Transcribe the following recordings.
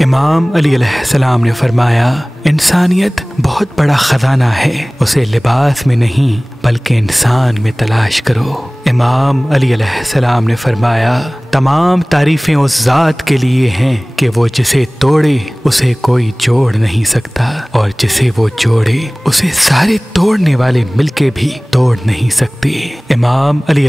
امام علی علیہ السلام نے فرمایا، انسانیت بہت بڑا خزانہ ہے، اسے لباس میں نہیں، بلکہ انسان میں تلاش کرو۔ امام علی علیہ السلام نے فرمایا تمام تعریفیں اس ذات کے لیے ہیں کہ وہ جسے توڑے اسے کوئی جوڑ نہیں سکتا اور جسے وہ جوڑے اسے سارے توڑنے والے مل کے بھی توڑ نہیں سکتے۔ امام علی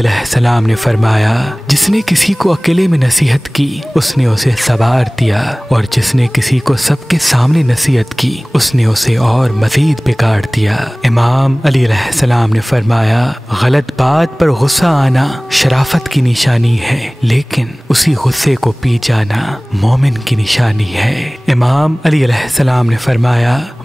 علیہ السلام نے فرمایا، جس نے کسی کو اکیلے میں نصیحت کی، اس نے اسے سوار دیا اور جس نے کسی کو سب کے سامنے نصیحت کی، اس نے اسے اور مزید بگاڑ دیا۔ امام علی علیہ السلام نے فرمایا، غلط بات پر غصہ آنا شرافت کی نشانی ہے، لیکن اسی غصے کو پی جانا مومن کی نشانی ہے۔ امام علی علیہ السلام نے فرمایا،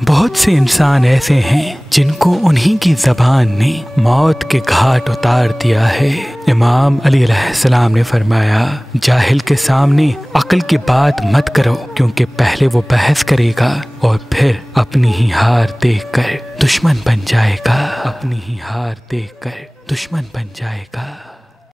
بہت سے انسان ایسے ہیں جن کو انہی کی زبان نے موت کے گھاٹ اتار دیا ہے۔ امام علی علیہ السلام نے فرمایا، جاہل کے سامنے عقل کی بات مت کرو، کیونکہ پہلے وہ بحث کرے گا اور پھر اپنی ہی ہار دیکھ کر دشمن بن جائے گا۔ اپنی ہی ہار دیکھ کر دشمن بن جائے گا۔